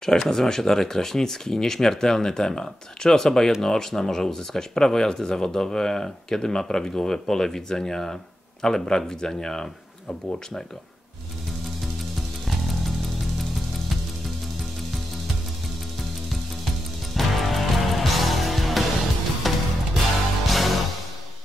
Cześć, nazywam się Darek Kraśnicki. Nieśmiertelny temat. Czy osoba jednooczna może uzyskać prawo jazdy zawodowe, kiedy ma prawidłowe pole widzenia, ale brak widzenia obuocznego?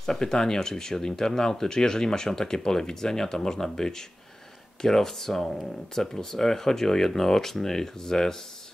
Zapytanie oczywiście od internauty, czy jeżeli ma się takie pole widzenia, to można być kierowcą C plus E. Chodzi o jednoocznych, ZES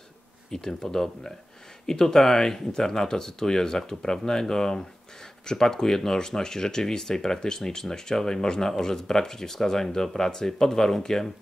i tym podobne. I tutaj internauta cytuję z aktu prawnego. W przypadku jednooczności rzeczywistej, praktycznej i czynnościowej można orzec brak przeciwwskazań do pracy pod warunkiem,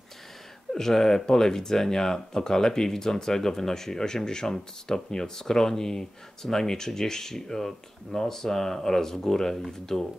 że pole widzenia oka lepiej widzącego wynosi 80 stopni od skroni, co najmniej 30 od nosa oraz w górę i w dół.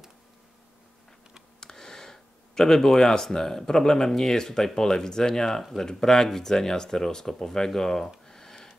Żeby było jasne, problemem nie jest tutaj pole widzenia, lecz brak widzenia stereoskopowego.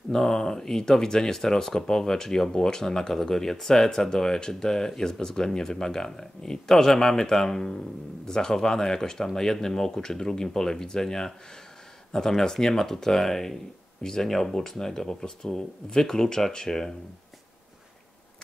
No i to widzenie stereoskopowe, czyli obuoczne na kategorię C, C do E czy D jest bezwzględnie wymagane. I to, że mamy tam zachowane jakoś tam na jednym oku czy drugim pole widzenia, natomiast nie ma tutaj widzenia obuocznego, po prostu wyklucza Cię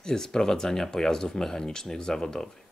z prowadzenia pojazdów mechanicznych zawodowych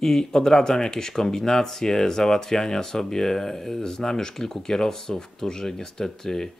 i odradzam jakieś kombinacje załatwiania sobie. Znam już kilku kierowców, którzy niestety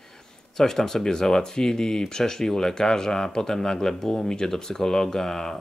coś tam sobie załatwili, przeszli u lekarza, potem nagle boom, idzie do psychologa,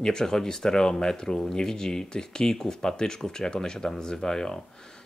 nie przechodzi stereometru, nie widzi tych kijków, patyczków, czy jak one się tam nazywają.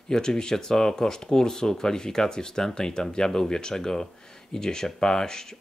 I oczywiście co koszt kursu, kwalifikacji wstępnej i tam diabeł wie czego idzie się paść.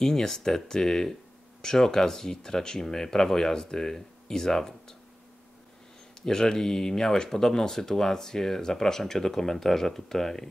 I niestety przy okazji tracimy prawo jazdy i zawód. Jeżeli miałeś podobną sytuację, zapraszam Cię do komentarza tutaj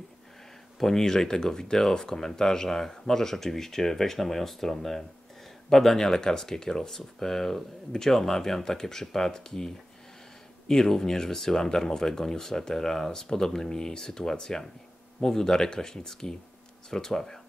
poniżej tego wideo, w komentarzach. Możesz oczywiście wejść na moją stronę badania lekarskie kierowców.pl, gdzie omawiam takie przypadki i również wysyłam darmowego newslettera z podobnymi sytuacjami. Mówił Darek Kraśnicki z Wrocławia.